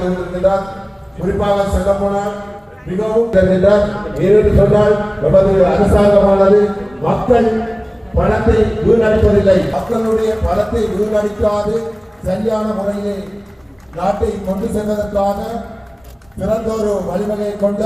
இருக்கின்றார் குறிப்பாக சொல்ல போனால் மிகவும் இருக்கின்றார் ஏனென்று சொன்னால் நமது அரசாங்கமானது மக்கள் பணத்தை வீணடிப்பதில்லை. மக்களுடைய பணத்தை வீணடிக்காது. சரியான முறையில் நாட்டை கொண்டு செல்வதற்காக சிறந்த ஒரு வழிவகையை கொண்ட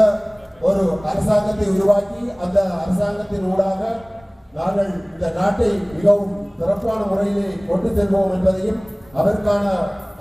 ஒரு அரசாங்கத்தை உருவாக்கி அந்த அரசாங்கத்தின் ஊடாக நாங்கள் இந்த நாட்டை மிகவும் சிறப்பான முறையிலே கொண்டு செல்வோம் என்பதையும் அதற்கான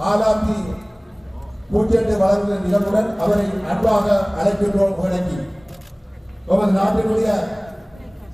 ஆலாத்தி பூச்செண்டு வளர்ந்த நிலவுடன் அவரை அன்பாக அழைக்கின்றோம் வழங்கி நமது நாட்டினுடைய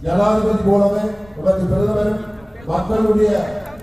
ஜனாதிபதி போலவே நமது பிரதமரும் மக்களுடைய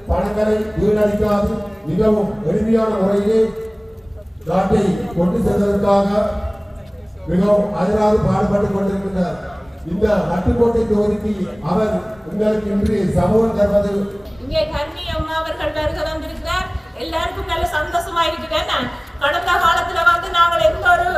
பணங்களை வீணடிக்காது மிகவும் எளிமையான முறையிலே நாட்டை கொண்டு செல்வதற்காக மிகவும் அதிராது பாடுபட்டுக் கொண்டிருக்கின்ற இந்த வட்டுக்கோட்டை தொகுதிக்கு அவர் உங்களுக்கு இன்று சமூகம் தருவது. இங்கே கர்ணி அம்மா அவர்கள் வருக வந்திருக்கிறார் எல்லாருக்கும் நல்ல சந்தோஷமா இருக்கிறேன் கடந்த காலத்துல வந்து நாங்கள் எந்த ஒரு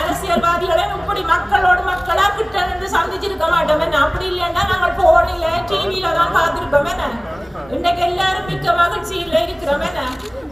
அரசியல்வாதிகளையும் இப்படி மக்களோடு மக்களா கிட்ட நின்று சந்திச்சிருக்க மாட்டோமே. அப்படி இல்லைன்னா நாங்கள் போனில டிவியில தான் பார்த்திருப்போம். இன்னைக்கு இன்றைக்கு எல்லாரும் மிக்க மகிழ்ச்சியில் இருக்கிறோமே.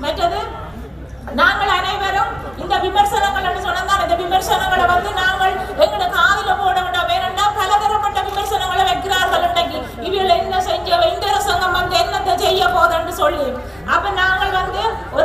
மற்றது நாங்கள் அனைவரும் இந்த விமர்சன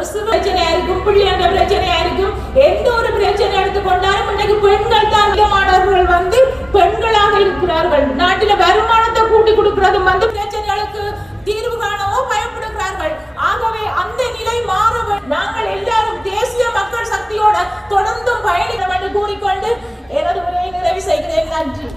வந்து பிரச்சனையா இருக்கும் பிள்ளைங்க பிரச்சனையா இருக்கும் எந்த ஒரு பிரச்சனை எடுத்துக்கொண்டாலும் இன்னைக்கு பெண்கள் தான் அதிகமானவர்கள் வந்து பெண்களாக இருக்கிறார்கள். நாட்டில வருமானத்தை கூட்டி கொடுக்கிறதும் வந்து பிரச்சனைகளுக்கு தீர்வு காணவோ பயப்படுகிறார்கள். ஆகவே அந்த நிலை மாற நாங்கள் எல்லாரும் தேசிய மக்கள் சக்தியோட தொடர்ந்தும் பயணிக்கிறோம் என்று கூறிக்கொண்டு எனது உரையை நிறைவு செய்கிறேன். நன்றி.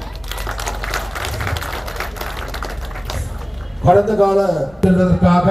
கடந்த கால செல்வதற்காக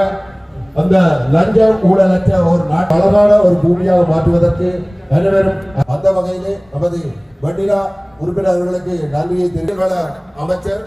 அந்த லஞ்ச ஊழலற்ற ஒரு நாட்டு அழகான ஒரு பூமியாக மாற்றுவதற்கு அனைவரும் அந்த வகையிலே நமது வண்டிலா உறுப்பினர்களுக்கு நன்றியை தெரிவிக்க அமைச்சர்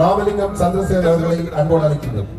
ராமலிங்கம் சந்திரசேகர் அவர்களை அன்போடு அழைக்கின்றோம்.